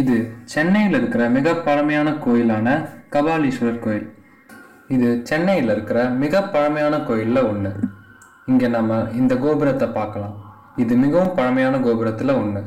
இது சென்னையில் இருக்கிற மிக பழமையான கோயிலான கபாலீஸ்வரர் கோயில். இது சென்னையில் இருக்கிற மிக பழமையான கோயிலில் ஒன்று இங்கே நம்ம இந்த கோபுரத்தை பார்க்கலாம். இது மிகவும் பழமையான கோபுரத்தில் ஒன்று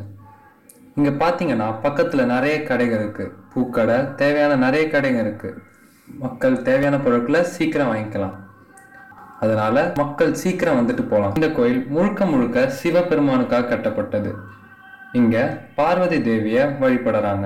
இங்கே பார்த்தீங்கன்னா பக்கத்தில் நிறைய கடைகள் இருக்குது பூக்கடை தேவையான நிறைய கடைகள் இருக்குது மக்கள் தேவையான பொருட்களை சீக்கிரம் வாங்கிக்கலாம். அதனால் மக்கள் சீக்கிரம் வந்துட்டு போகலாம். இந்த கோயில் முழுக்க முழுக்க சிவபெருமானுக்காக கட்டப்பட்டது. இங்கே பார்வதி தேவியை வழிபடுறாங்க.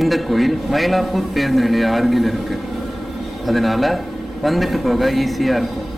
இந்த கோயில் மயிலாப்பூர் பேருந்து நிலைய அருகில் இருக்கு. அதனால வந்துட்டு போக ஈஸியாக இருக்கும்.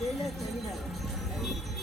Gracias.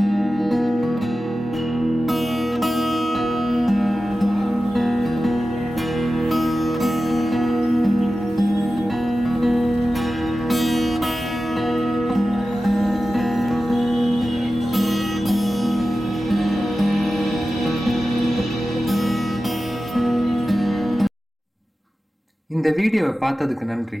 இந்த வீடியோவை பார்த்ததுக்கு நன்றி.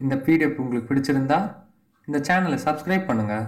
இந்த வீடியோ உங்களுக்கு பிடிச்சிருந்தா இந்த சேனலை சப்ஸ்கிரைப் பண்ணுங்கள்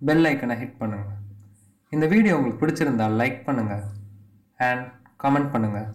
பெல் ஐக்கனை ஹிட் பண்ணுங்கள் இந்த வீடியோ உங்களுக்கு பிடிச்சிருந்தா லைக் பண்ணுங்கள் அண்ட் கமெண்ட் பண்ணுங்கள்